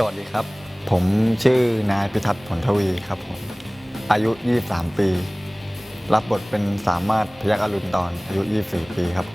สวัสดีครับ ผมชื่อนายพิทักษ์ผลทวีครับผม อายุ 23 ปี รับบทเป็นสามารถพยักอรุณตอนอายุ 24 ปีครับ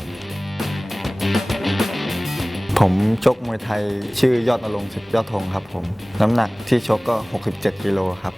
ผมชกมวยไทยชื่อยอดนรงสิทธิ์ยอดธงครับผม น้ำหนักที่ชกก็ 67 กิโลครับ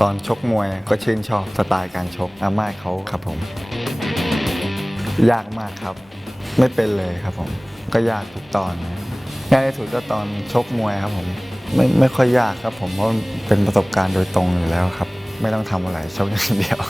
ตอนชกมวยก็ชื่นชอบสไตล์การชกอาม่าเขาครับผม ยากมากครับ ไม่เป็นเลยครับผม ก็ยากทุกตอนนะ ง่ายที่สุดก็ตอนชกมวยครับผมไม่ไม่ค่อยยากครับ ผมเพราะมันเป็นประสบการณ์โดยตรงอยู่แล้วครับ ไม่ต้องทำอะไรชกอย่างเดียว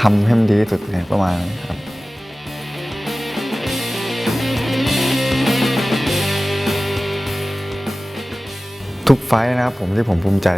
ทำให้มันดีที่สุดเนี่ยประมาณนี้ครับ ทุกไฟท์นะครับผมที่ผมภูมิใจ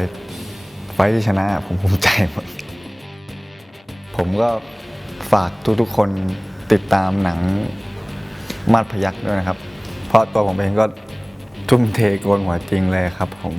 ไฟท์ที่ชนะ ผมภูมิใจหมดผมก็ฝากทุกๆคนติดตามหนังมาดพยักด้วยนะครับ เพราะตัวผมเองก็ ทุ่มเทโกนหัวจริงเลยครับผม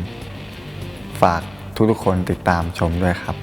ฝากทุกๆคนติดตามชมด้วยครับ